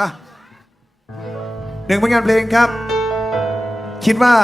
อะหนึ่งผลงานเพลงครับ คิดว่า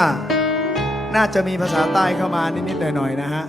น่าจะมีภาษาใต้เข้ามานิดๆหน่อยๆนะฮะ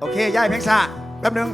โอเคย่ายเพลงซาแป๊บหนึง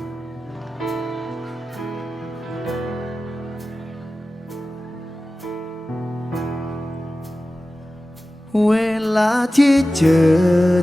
เวลาที่เจอ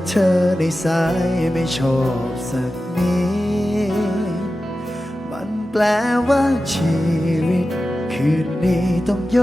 เธอในสายไม่ชอบสักนิด แปลว่าชีวิต คืนนี้ต้องโย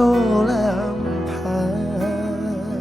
ลำพั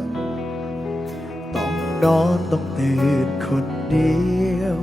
งต้องนอนต้องตื่นคนเดียว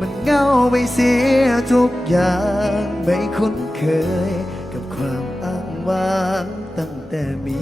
มันเงาไปเสียทุกอย่าง ไม่คุ้นเคยกับความอ้างว้างตั้งแต่มี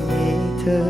เธอ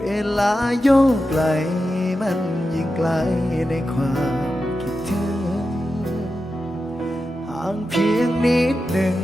เวลาโยกไกลมันยิ่งไกลในความางเพียงนิดหนึ่ง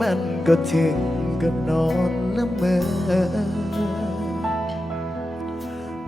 มันก็ถึงกับนอนละเมอ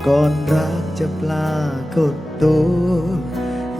ก่อนรักจะปลากดตัว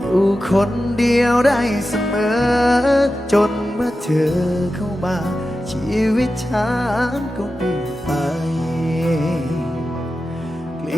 อยู่คนเดียวได้เสมอ จนเมื่อเธอเข้ามา ชีวิตฉันก็เปลี่ยนไป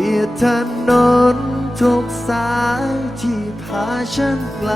เกลียดถนนทุกสายที่พาฉันไกล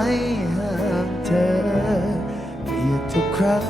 ห่างเธอเกลียดทุกครั้ง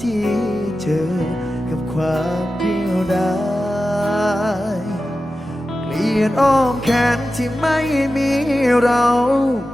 ที่เจอกับความเดียวดายเกลียดอ้อมแขนที่ไม่มีเรา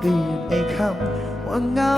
เกลียดไอ้คำว่าเหงา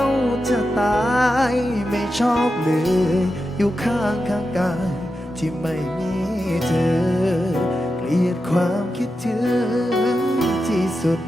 จะตายไม่ชอบเลย อยู่ข้างข้างกายที่ไม่มีเธอ กลียดความคิดถึงที่สุด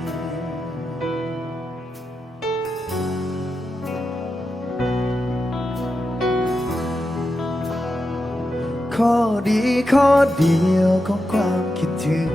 ข้อดีข้อเดียวของความคิดถึง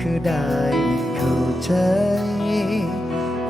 คือได้เข้าใจ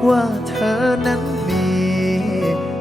ว่าเธอนั้นมี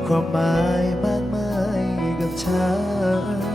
ความหมายมากมายกับฉัน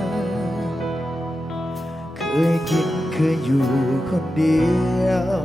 เคยกินเคยอยู่คนเดียว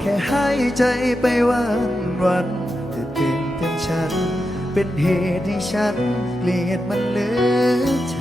แค่ให้ใจไปวันวันแต่เป็นเต็มฉัน เป็นเหตุให้ฉัน เกลียดมันเหลือใจ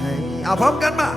เอาพร้อมกันมา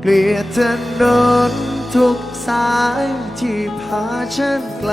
เกลียดถนนทุกสายที่พาฉันไกล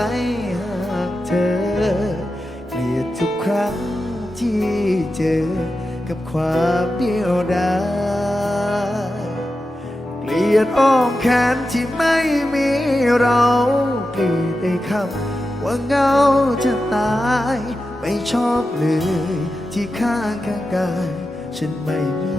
หางเธอ เกลียดทุกครั้งที่เจอกับความเดียวดาย ยดอ้อมแขนที่ไม่มีเราเกลียดไอ้คำว่าเหงาจะตาย ไม่ชอบเลย ที่ข้างข้างกาย ฉันไม่มี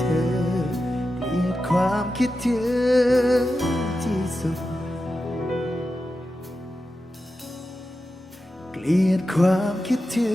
เธอเกลียดความคิดถึงที่สุด เกลียดความคิดถึ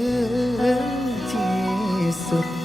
งที่สุด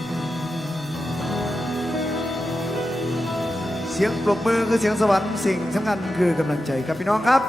เสียงปรบมือคือเสียงสวรรค์สิ่งสำคัญคือกำลังใจครับพี่น้องครับ